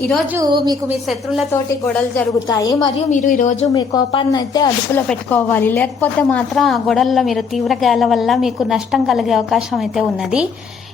ఈరోజు మీకు మీ శత్రులతోటి గొడవలు జరుగుతాయి మరియు మీరు ఈరోజు మీ కోపాన్ని అయితే అదుపులో పెట్టుకోవాలి. లేకపోతే మాత్రం ఆ గొడవల్లో మీరు తీవ్ర గాయాల వల్ల మీకు నష్టం కలిగే అవకాశం అయితే ఉన్నది.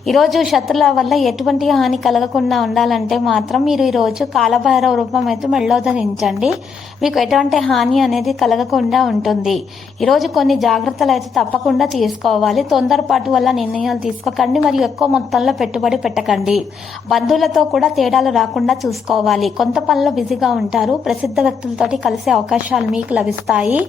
ఈరోజు శత్రుల వల్ల ఎటువంటి హాని కలగకుండా ఉండాలంటే మాత్రం మీరు ఈరోజు కాలభైరవ రూపం అయితే మెళ్ళో ధరించండి. మీకు ఎటువంటి హాని అనేది కలగకుండా ఉంటుంది. ఈరోజు కొన్ని జాగ్రత్తలు అయితే తప్పకుండా తీసుకోవాలి. తొందరపాటు వల్ల నిర్ణయాలు తీసుకోకండి. మరియు ఎక్కువ మొత్తంలో పెట్టుబడి పెట్టకండి. బంధువులతో కూడా తేడాలు రాకుండా చూసుకోవాలి. కొంత పనులు బిజీగా ఉంటారు. ప్రసిద్ధ వ్యక్తులతోటి కలిసే అవకాశాలు మీకు లభిస్తాయి.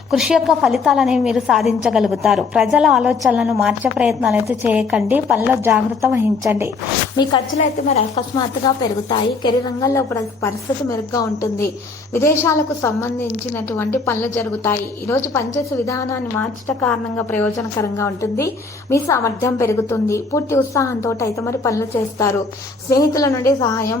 కృషి యొక్క ఫలితాలు అనేవి మీరు సాధించగలుగుతారు. ప్రజల ఆలోచనలను మార్చే ప్రయత్నాలు అయితే చేయకండి. పనిలో జాగ్రత్త వహించండి. మీ ఖర్చులు అయితే మరి అకస్మాత్తుగా పెరుగుతాయి. కెరీర్ రంగంలో ప్ర- పరిస్థితి మెరుగ్గా ఉంటుంది. విదేశాలకు సంబంధించినటువంటి పనులు జరుగుతాయి. ఈరోజు పనిచేసే విధానాన్ని మార్చట కారణంగా ప్రయోజనకరంగా ఉంటుంది. మీ సామర్థ్యం పెరుగుతుంది. పూర్తి ఉత్సాహంతో అయితే మరి పనులు చేస్తారు. స్నేహితుల నుండి సహాయం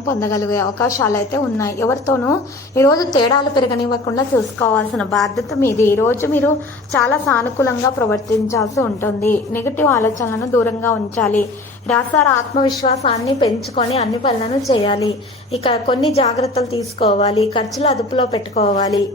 పొందగలిగే అవకాశాలు అయితే ఉన్నాయి. ఎవరితోనూ ఈరోజు తేడాలు పెరగనివ్వకుండా చూసుకోవాల్సిన బాధ్యత మీది. ఈరోజు మీరు చాలా సానుకూలంగా ప్రవర్తించాల్సి ఉంటుంది. నెగిటివ్ ఆలోచనలను దూరంగా ఉంచాలి. రాసార ఆత్మవిశ్వాసాన్ని పెంచుకొని అన్ని పనులను చేయాలి. ఇక కొన్ని జాగ్రత్తలు తీసుకోవాలి. ఖర్చులు అదుపులో పెట్టుకోవాలి.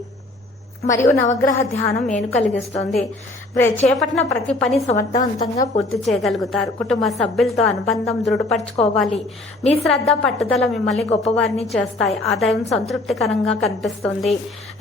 మరియు నవగ్రహ ధ్యానం మేలు కలిగిస్తుంది. చేపట్టిన ప్రతి పని సమర్థవంతంగా పూర్తి చేయగలుగుతారు. కుటుంబ సభ్యులతో అనుబంధం దృఢపరచుకోవాలి. మీ శ్రద్ధ పట్టుదల మిమ్మల్ని గొప్పవారిని చేస్తాయి. ఆదాయం సంతృప్తికరంగా కనిపిస్తుంది.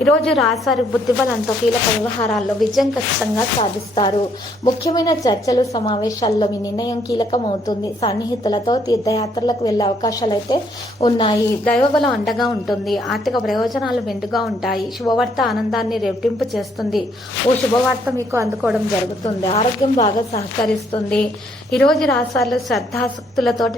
ఈరోజు రాశివారి బుద్ధిబలంతో కీలక వ్యవహారాల్లో విజయం ఖచ్చితంగా సాధిస్తారు. ముఖ్యమైన చర్చలు సమావేశాల్లో మీ నిర్ణయం కీలకం అవుతుంది సన్నిహితులతో తీర్థయాత్రలకు వెళ్ళే అవకాశాలు అయితే ఉన్నాయి. దైవబలం అండగా ఉంటుంది. ఆర్థిక ప్రయోజనాలు మెండుగా ఉంటాయి. శుభవార్త ఆనందాన్ని రెట్టింపు చేస్తుంది. ఓ శుభవార్త మీకు అందుకు అందుకోవడం జరుగుతుంది. ఆరోగ్యం బాగా సహకరిస్తుంది. ఈ రోజు రాష్ట్రాల్లో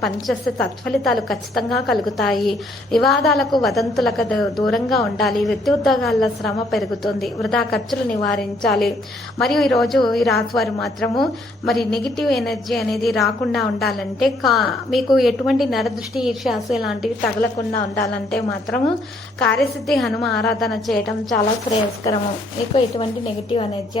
పనిచేస్తే తత్ఫలితాలు ఖచ్చితంగా కలుగుతాయి. వివాదాలకు వదంతులకు దూ- దూరంగా ఉండాలి. వృత్తి ఉద్యోగాల్లో శ్రమ పెరుగుతుంది. వృధా ఖర్చులు నివారించాలి. మరియు ఈరోజు ఈ రాశి వారు మాత్రము మరి నెగిటివ్ ఎనర్జీ అనేది రాకుండా ఉండాలంటే కా మీకు ఎటువంటి నరదృష్టి ఈర్ష్యాసు ఇలాంటివి తగలకుండా ఉండాలంటే మాత్రము కార్యసిద్ధి హనుమ ఆరాధన చేయటం చాలా శ్రేయస్కరము. మీకు ఎటువంటి నెగిటివ్ ఎనర్జీ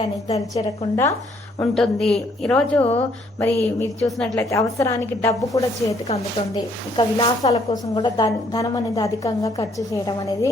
అనేది దరిచేరకుండా ఉంటుంది. ఈరోజు మరి మీరు చూసినట్లయితే అవసరానికి డబ్బు కూడా చేతికి అందుతుంది. ఇక విలాసాల కోసం కూడా దాని ధనం అనేది అధికంగా ఖర్చు చేయడం అనేది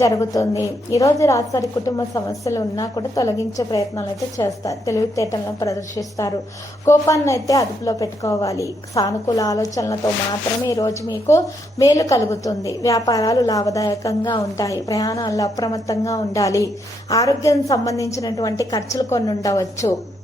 జరుగుతుంది. ఈరోజు రాసారి కుటుంబ సమస్యలు ఉన్నా కూడా తొలగించే ప్రయత్నాలు అయితే చేస్తారు. తెలివితేటలను ప్రదర్శిస్తారు. కోపాన్ని అయితే అదుపులో పెట్టుకోవాలి. సానుకూల ఆలోచనలతో మాత్రమే ఈరోజు మీకు మేలు కలుగుతుంది. వ్యాపారాలు లాభదాయకంగా ఉంటాయి. ప్రయాణాల్లో అప్రమత్తంగా ఉండాలి. ఆరోగ్యం సంబంధించినటువంటి ఖర్చులు కొన్ని ఉండవచ్చు.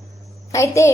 అయితే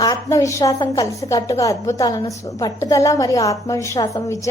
ఆత్మవిశ్వాసం కలిసికట్టుగా అద్భుతాలను పట్టుదల మరియు ఆత్మవిశ్వాసం విద్య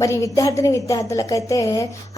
మరి విద్యార్థిని విద్యార్థులకైతే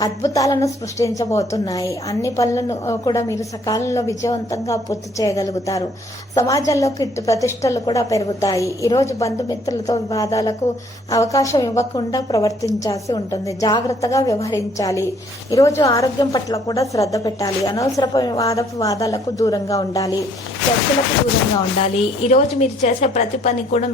అద్భుతాలను సృష్టించబోతున్నాయి. అన్ని పనులను కూడా మీరు సకాలంలో విజయవంతంగా పూర్తి చేయగలుగుతారు. సమాజంలో కీర్తి ప్రతిష్టలు కూడా పెరుగుతాయి. ఈరోజు బంధుమిత్రులతో వివాదాలకు అవకాశం ఇవ్వకుండా ప్రవర్తించాల్సి ఉంటుంది. జాగ్రత్తగా వ్యవహరించాలి. ఈరోజు ఆరోగ్యం పట్ల కూడా శ్రద్ధ పెట్టాలి. అనవసరపు వివాదపు వాదాలకు దూరంగా ఉండాలి. చర్చలకు దూరంగా ఉండాలి. ఈరోజు మీరు చేసే ప్రతి పని కూడా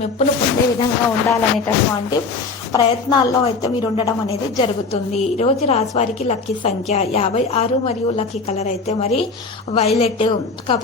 మెప్పును పొందే విధంగా ఉండాలనేటటువంటి ప్రయత్నాల్లో అయితే మీరు ఉండడం అనేది జరుగుతుంది. ఈరోజు రోజు రాశివారికి లక్కీ సంఖ్య యాభై ఆరు మరియు లక్కీ కలర్ అయితే మరి వైలెట్.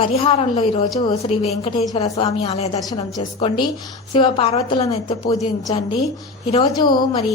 పరిహారంలో ఈరోజు శ్రీ వెంకటేశ్వర స్వామి ఆలయ దర్శనం చేసుకోండి. శివ పార్వతులను అయితే పూజించండి. ఈరోజు మరి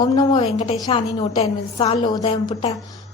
ఓం నమో వెంకటేశ అని నూట ఎనిమిది సార్లు ఉదయం పుట్ట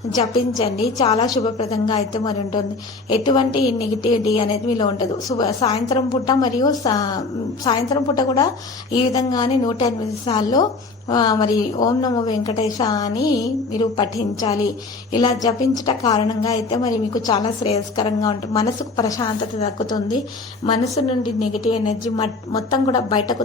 జపించండి. చాలా శుభప్రదంగా అయితే మరి ఉంటుంది. ఎటువంటి నెగిటివిటీ అనేది మీలో ఉండదు. శుభ సాయంత్రం పూట మరియు సా- సాయంత్రం పూట కూడా ఈ విధంగానే నూట ఎనిమిది సార్లు మరి ఓం నమో వెంకటేశ అని మీరు పఠించాలి. ఇలా జపించట కారణంగా అయితే మరి మీకు చాలా శ్రేయస్కరంగా ఉంటుంది మనసుకు ప్రశాంతత దక్కుతుంది. మనసు నుండి నెగిటివ్ ఎనర్జీ మట్- మొత్తం కూడా బయటకు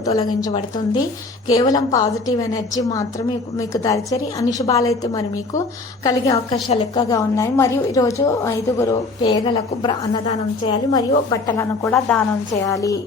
తొలగించబడుతుంది. కేవలం పాజిటివ్ ఎనర్జీ మాత్రమే మీకు దరిచేరి అనిశుభాలైతే మరి మీకు కలిగే అవకాశాలు ఎక్కువగా ఉన్నాయి. మరియు ఈరోజు ఐదుగురు పేదలకు అన్నదానం చేయాలి. మరియు బట్టలను కూడా దానం చేయాలి.